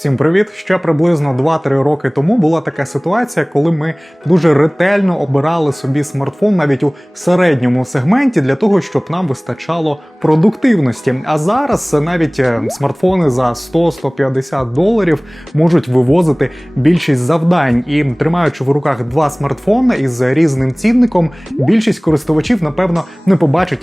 Всім привіт! Ще приблизно 2-3 роки тому була така ситуація, коли ми дуже ретельно обирали собі смартфон навіть у середньому сегменті для того, щоб нам вистачало продуктивності. А зараз навіть е, смартфони за 100-150 доларів можуть вивозити більшість завдань. І тримаючи в руках два смартфони із різним цінником, більшість користувачів, напевно, не побачить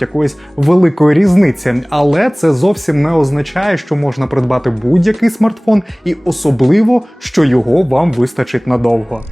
якоїсь великої різниці. Але це зовсім не означає, що можна придбати будь-який смартфон, і особливо, що його вам вистачить надовго.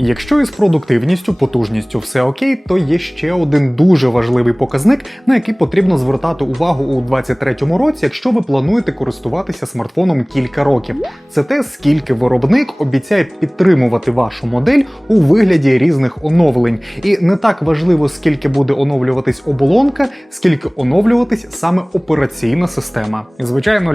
Якщо із продуктивністю, потужністю все окей, то є ще один дуже важливий показник, на який потрібно звертати увагу у 2023 році, якщо ви плануєте користуватися смартфоном кілька років. Це те, скільки виробник обіцяє підтримувати вашу модель у вигляді різних оновлень. І не так важливо, скільки буде оновлюватись оболонка, скільки оновлюватись саме операційна система. І звичайно,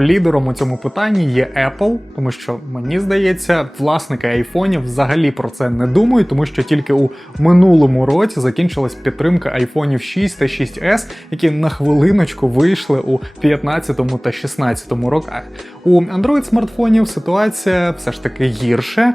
лідером у цьому питанні є Apple, тому що мені здається, власники айфонів взагалі про це не думаю, тому що тільки у минулому році закінчилась підтримка айфонів 6 та 6S, які на хвилиночку вийшли у 15 та 16 роках. У Android смартфонів ситуація все ж таки гірше,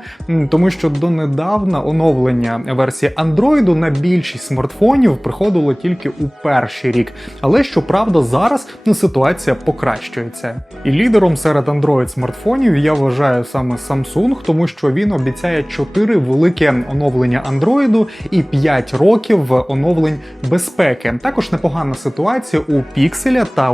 тому що донедавна оновлення версії Android на більшість смартфонів приходило тільки у перший рік. Але щоправда, зараз ну, ситуація покращується. І лідером серед Android смартфонів я вважаю саме Samsung, тому що він обіцяє 4 великі оновлення Android і 5 років оновлень безпеки. Також непогана ситуація у Pixel та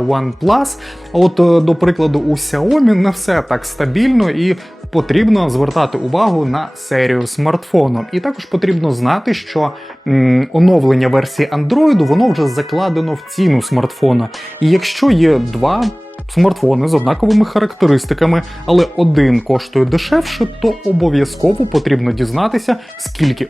OnePlus. От, е, до прикладу, у Xiaomi не все так стабільно і потрібно звертати увагу на серію смартфону. І також потрібно знати, що м, оновлення версії Android воно вже закладено в ціну смартфона. І якщо є два смартфони з однаковими характеристиками, але один коштує дешевше, то обов'язково потрібно дізнатися, скільки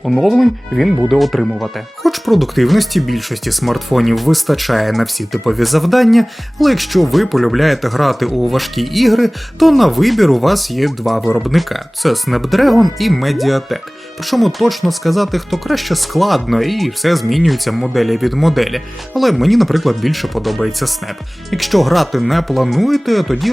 оновлень він буде отримувати. Хоч продуктивності більшості смартфонів вистачає на всі типові завдання, але якщо ви полюбляєте грати у важкі ігри, то на вибір у вас є два виробника: це Snapdragon і Mediatek. Причому точно сказати, хто краще складно, і все змінюється моделі від моделі. Але мені, наприклад, більше подобається Snap. Якщо грати не плануєте, тоді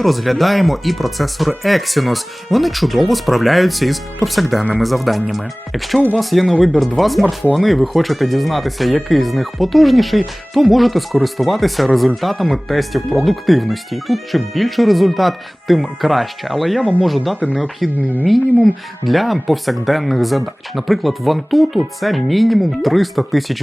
розглядаємо і процесори Exynos. Вони чудово справляються із повсякденними завданнями. Якщо у вас є на вибір два смартфони, і ви хочете дізнатися, який з них потужніший, то можете скористуватися результатами тестів продуктивності. Тут чим більше результат, тим краще. Але я вам можу дати необхідний мінімум для повсякденних задач. Наприклад, в Antutu це мінімум 300 тисяч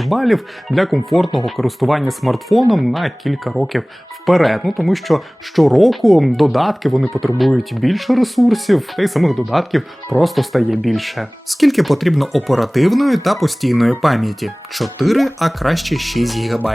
балів для комфортного користування смартфоном на кілька років вперед. Ну тому що щороку додатки вони потребують більше ресурсів, та й самих додатків просто стає більше. Скільки потрібно оперативної та постійної пам'яті? 4, а краще 6 ГБ.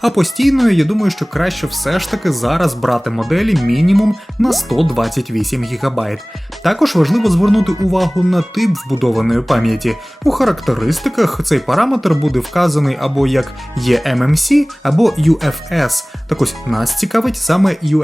А постійної, я думаю, що краще все ж таки зараз брати моделі мінімум на 128 ГБ. Також важливо звернути увагу на тип вбудованої пам'яті. У характеристиках цей параметр буде вказаний або як eMMC, або UFS. Так ось нас цікавить саме UFS.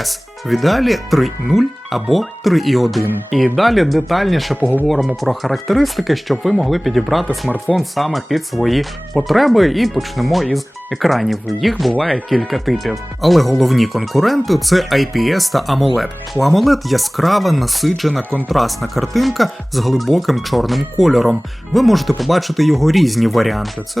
В ідеалі 3.0 або 3.1. І далі детальніше поговоримо про характеристики, щоб ви могли підібрати смартфон саме під свої потреби, і почнемо із екранів. Їх буває кілька типів. Але головні конкуренти це IPS та AMOLED. У AMOLED яскрава, насичена, контрастна картинка з глибоким чорним кольором. Ви можете побачити його різні варіанти: це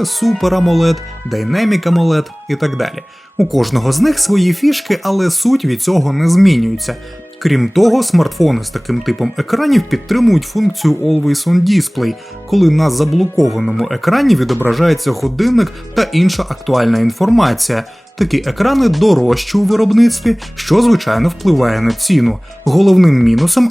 Super AMOLED, Dynamic AMOLED і так далі. У кожного з них свої фішки, але суть від цього не змінюється. Крім того, смартфони з таким типом екранів підтримують функцію Always On Display, коли на заблокованому екрані відображається годинник та інша актуальна інформація. Такі екрани дорожчі у виробництві, що звичайно впливає на ціну. Головним мінусом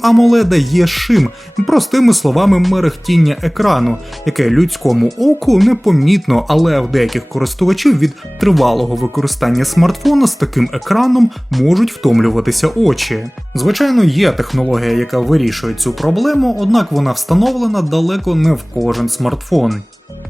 AMOLED є шим, простими словами, мерехтіння екрану, яке людському оку непомітно, але в деяких користувачів від тривалого використання смартфона з таким екраном можуть втомлюватися очі. Звичайно, є технологія, яка вирішує цю проблему, однак вона встановлена далеко не в кожен смартфон.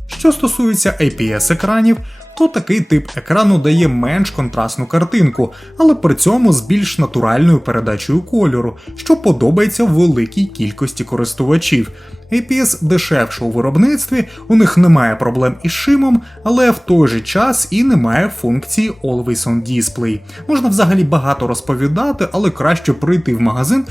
Що стосується IPS-екранів, то такий тип екрану дає менш контрастну картинку, але при цьому з більш натуральною передачею кольору, що подобається великій кількості користувачів. APS дешевше у виробництві, у них немає проблем із шимом, але в той же час і немає функції Always on Display. Можна взагалі багато розповідати, але краще прийти в магазин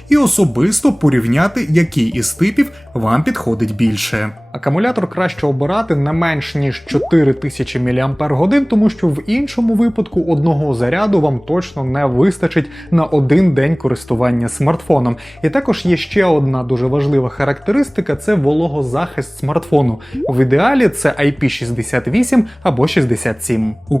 і особисто порівняти, який із типів вам підходить більше. Акумулятор краще обирати не менш ніж 4000 мАч, тому що в іншому випадку одного заряду вам точно не вистачить на один день користування смартфоном. І також є ще одна дуже важлива характеристика це вологозахист смартфону. В ідеалі це IP68 або 67. У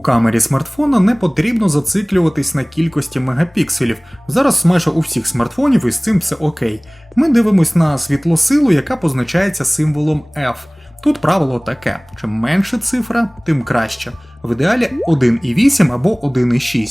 камері смартфона не потрібно зациклюватись на кількості мегапікселів. Зараз майже у всіх смартфонів із цим все окей. Ми дивимось на світлосилу, яка позначається символом F. Тут правило таке: чим менше цифра, тим краще. В ідеалі 1,8 або 1,6.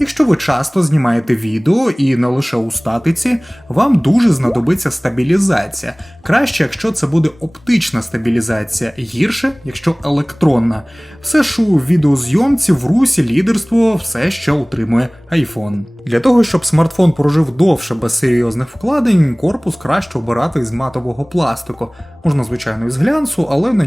Якщо ви часто знімаєте відео і не лише у статиці, вам дуже знадобиться стабілізація. Краще, якщо це буде оптична стабілізація, гірше, якщо електронна. Все ж у відеозйомці в русі лідерство все ще утримує iPhone. Для того, щоб смартфон прожив довше без серйозних вкладень, корпус краще обирати з матового пластику. Можна, звичайно, із глянцу, але на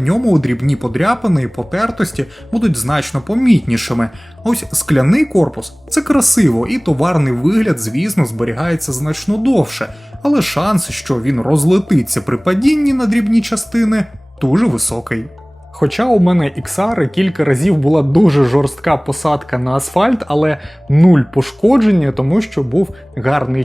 ньому дрібні подряпини і потертості будуть значно помітнішими. Ось скляний корпус це красиво, і товарний вигляд, звісно, зберігається значно довше, але шанс, що він розлетиться при падінні на дрібні частини, дуже високий. Хоча у мене XR кілька разів була дуже жорстка посадка на асфальт, але нуль пошкодження, тому що був гарний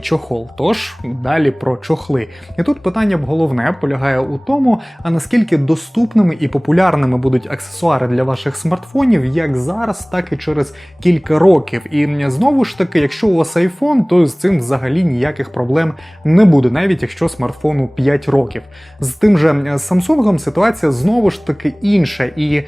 чохол. Тож далі про чохли. І тут питання б головне полягає у тому, а наскільки доступними і популярними будуть аксесуари для ваших смартфонів як зараз, так і через кілька років. І знову ж таки, якщо у вас iPhone, то з цим взагалі ніяких проблем не буде, навіть якщо смартфону 5 років. З тим же Samsung ситуація знову ж таки інша. І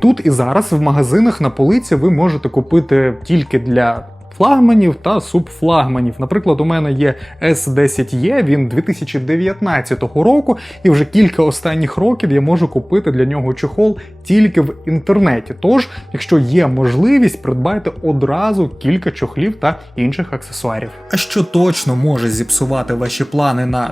тут і зараз в магазинах на полиці ви можете купити тільки для. Флагманів та субфлагманів. Наприклад, у мене є S10E, він 2019 року, і вже кілька останніх років я можу купити для нього чохол тільки в інтернеті. Тож, якщо є можливість, придбайте одразу кілька чохлів та інших аксесуарів. А що точно може зіпсувати ваші плани на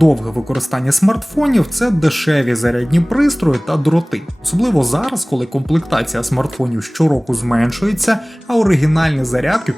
довге використання смартфонів, це дешеві зарядні пристрої та дроти. Особливо зараз, коли комплектація смартфонів щороку зменшується, а оригінальні зарядки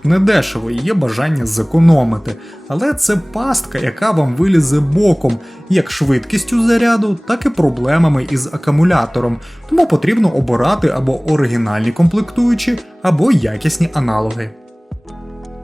коштують недешево і є бажання зекономити. Але це пастка, яка вам вилізе боком, як швидкістю заряду, так і проблемами із акумулятором. Тому потрібно обирати або оригінальні комплектуючі, або якісні аналоги.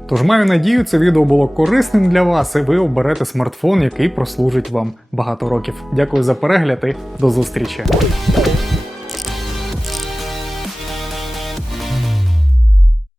Тож маю надію, це відео було корисним для вас, і ви оберете смартфон, який прослужить вам багато років. Дякую за перегляд і до зустрічі!